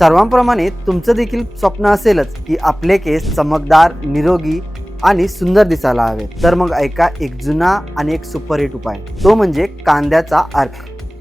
सर्वांप्रमाणे तुमचं देखील स्वप्न असेलच की आपले केस चमकदार निरोगी आणि सुंदर दिसायला हवेत. तर मग ऐका एक जुना आणि एक सुपरहिट उपाय. तो म्हणजे कांद्याचा अर्क.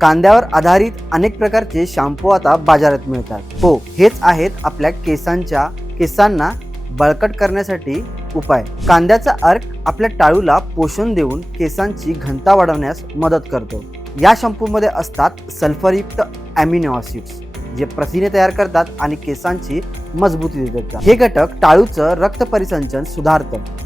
कांद्यावर आधारित अनेक प्रकारचे शॅम्पू आता बाजारात मिळतात. हो हेच आहेत आपल्या केसांच्या केसांना बळकट करण्यासाठी उपाय. कांद्याचा अर्क आपल्या टाळूला पोषण देऊन केसांची घनता वाढवण्यास मदत करतो. या शॅम्पूमध्ये असतात सल्फरयुक्त अॅमिनो ॲसिड्स. जे प्रथिने तयार करतात आणि केसांची मजबूती देतात. हे घटक टाळूचं रक्त परिसंचन सुधारतं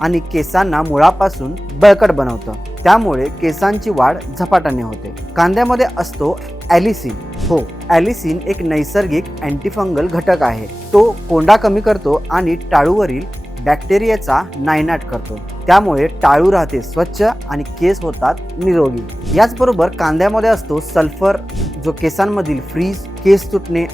आणि केसांना मुळापासून बळकट बनवतं. त्यामुळे केसांची वाढ झपाट्याने होते. कांद्यामध्ये असतो ॲलिसिन. हो ॲलिसिन एक नैसर्गिक अँटीफंगल घटक आहे. तो कोंडा कमी करतो आणि टाळूवरील बॅक्टेरियाचा नायनाट करतो. त्यामुळे टाळू राहते स्वच्छ आणि केस होतात निरोगी. याचबरोबर कांद्यामध्ये असतो सल्फर जो केसांमधील फ्रीज केस तुटणे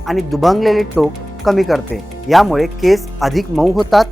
आणि दुभंगलेले टोक कमी करते. यामुळे केस अधिक मऊ होतात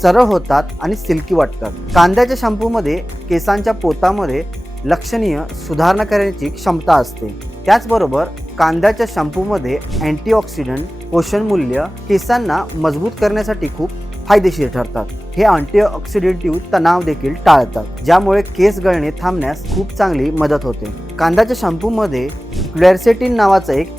सरळ होतात आणि सिल्की वाटतात. कांद्याच्या शॅम्पूमध्ये केसांच्या पोतामध्ये लक्षणीय सुधारणा करण्याची क्षमता असते. त्याचबरोबर कांद्याच्या शॅम्पूमध्ये अँटीऑक्सिडंट पोषणमूल्य केसांना मजबूत करण्यासाठी खूप फायदेशीर ठरतात. हे अँटीऑक्सिडेंटिव्ह तणाव देखील टाळतात ज्यामुळे केस गळणे थांबण्यास खूप चांगली मदत होते. कांद्याच्या शॅम्पूमध्ये क्लॅरसेटिन नावाचा एक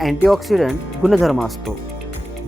अँटीऑक्सिडंट गुणधर्म असतो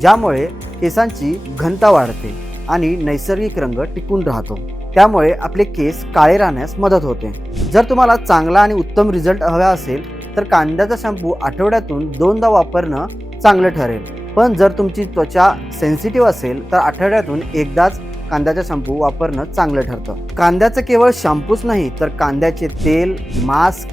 ज्यामुळे केसांची घनता वाढते आणि नैसर्गिक रंग टिकून राहतो. त्यामुळे आपले केस काळे राहण्यास मदत होते. जर तुम्हाला चांगला आणि उत्तम रिझल्ट हवा असेल तर कांद्याचा शॅम्पू आठवड्यातून दोनदा वापरणं चांगलं ठरेल. पण जर तुमची त्वचा सेन्सिटिव्ह असेल तर आठवड्यातून एकदाच कांद्याचा शॅम्पू वापरणं चांगलं ठरतं. कांद्याचं केवळ शॅम्पूच नाही तर कांद्याचे तेल मास्क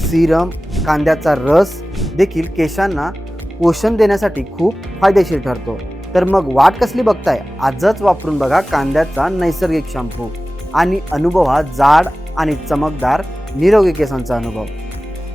सिरम कांद्याचा रस देखील केसांना पोषण देण्यासाठी खूप फायदेशीर ठरतो. तर मग वाट कसली बघताय? आजच वापरून बघा कांद्याचा नैसर्गिक शॅम्पू आणि अनुभवा जाड आणि चमकदार निरोगी केसांचा अनुभव.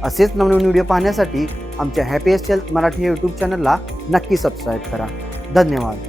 असेच नवनवीन व्हिडिओ पाहण्यासाठी आमच्या हॅपीएस्ट हेल्थ मराठी यूट्यूब चॅनलला नक्की सबस्क्राईब करा. धन्यवाद.